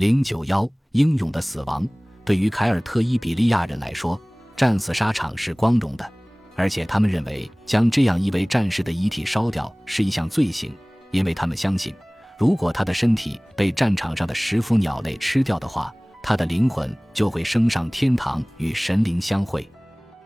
零九幺，英勇的死亡。对于凯尔特伊比利亚人来说，战死沙场是光荣的，而且他们认为将这样一位战士的遗体烧掉是一项罪行，因为他们相信，如果他的身体被战场上的食腐鸟类吃掉的话，他的灵魂就会升上天堂与神灵相会。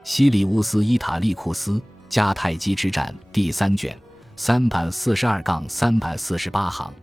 西里乌斯·伊塔利库斯迦太基之战第三卷三百四十二杠三百四十八行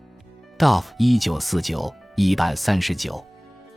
，Dov 一九四九一百三十九，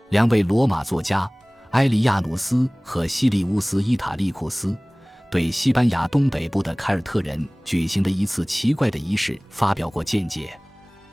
两位罗马作家埃利亚努斯和西利乌斯·伊塔利库斯对西班牙东北部的凯尔特人举行的一次奇怪的仪式发表过见解。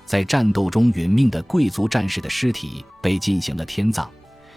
在战斗中殒命的贵族战士的尸体被进行了天葬，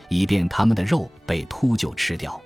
以便他们的肉被秃鹫吃掉。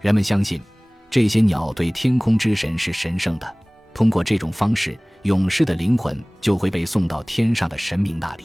人们相信，这些鸟对天空之神是神圣的。通过这种方式，勇士的灵魂就会被送到天上的神明那里。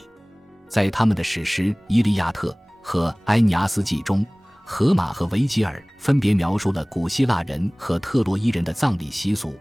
在他们的史诗《伊利亚特》和《埃尼阿斯纪》中，荷马和维吉尔分别描述了古希腊人和特洛伊人的葬礼习俗，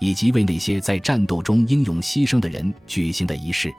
以及为那些在战斗中英勇牺牲的人举行的仪式。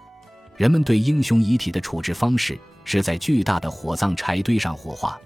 人们对英雄遗体的处置方式是在巨大的火葬柴堆上火化。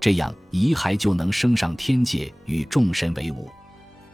这样遗骸就能升上天界与众神为伍。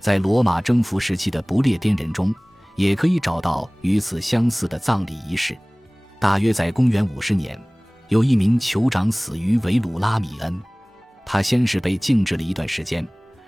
在罗马征服时期的不列颠人中，也可以找到与此相似的葬礼仪式。大约在公元五十年，有一名酋长死于维鲁拉米恩，他先是被静置了一段时间，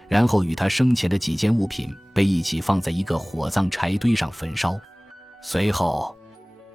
然后与他生前的几件物品被一起放在一个火葬柴堆上焚烧。随后，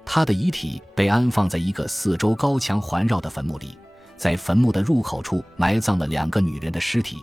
他的遗体被安放在一个四周高墙环绕的坟墓里。在坟墓的入口处埋葬了两个女人的尸体，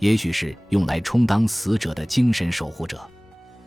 也许是用来充当死者的精神守护者。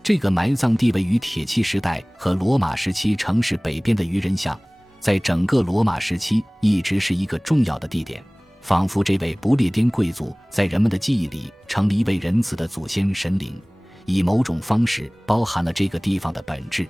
这个埋葬地位于铁器时代和罗马时期城市北边的渔人巷，在整个罗马时期一直是一个重要的地点，仿佛这位不列颠贵族在人们的记忆里成了一位仁慈的祖先神灵，以某种方式包含了这个地方的本质。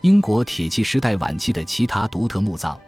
英国铁器时代晚期的其他独特墓葬。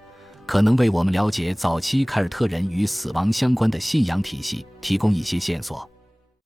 可能为我们了解早期凯尔特人与死亡相关的信仰体系提供一些线索，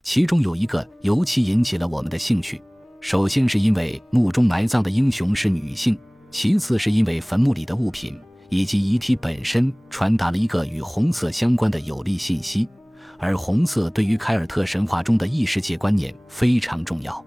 其中有一个尤其引起了我们的兴趣。首先是因为墓中埋葬的英雄是女性，其次是因为坟墓里的物品以及遗体本身传达了一个与红色相关的有力信息，而红色对于凯尔特神话中的异世界观念非常重要。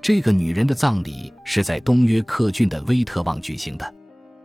这个女人的葬礼是在东约克郡的威特旺举行的。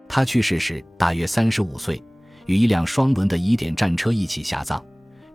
她去世时大约三十五岁，与一辆双轮的疑点战车一起下葬。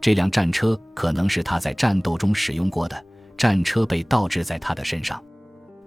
这辆战车可能是他在战斗中使用过的。战车被倒置在他的身上，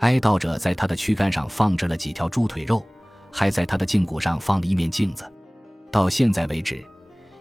哀悼者在他的躯干上放置了几条猪腿肉，还在他的胫骨上放了一面镜子。到现在为止，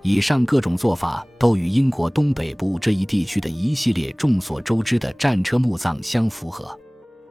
以上各种做法都与英国东北部这一地区的一系列众所周知的战车墓葬相符合。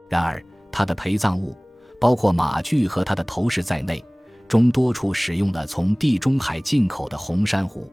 然而，他的陪葬物。包括马具和他的头饰在内，中多处使用了从地中海进口的红珊瑚。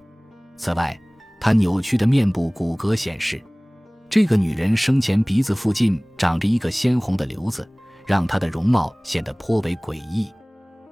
此外，他扭曲的面部骨骼显示，这个女人生前鼻子附近长着一个鲜红的瘤子，让她的容貌显得颇为诡异。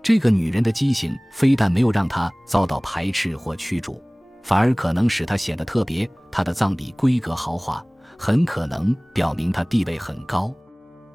这个女人的畸形非但没有让她遭到排斥或驱逐，反而可能使她显得特别。她的葬礼规格豪华，很可能表明她地位很高。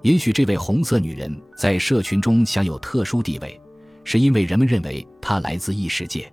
也许这位红色女人在社群中享有特殊地位，是因为人们认为她来自异世界。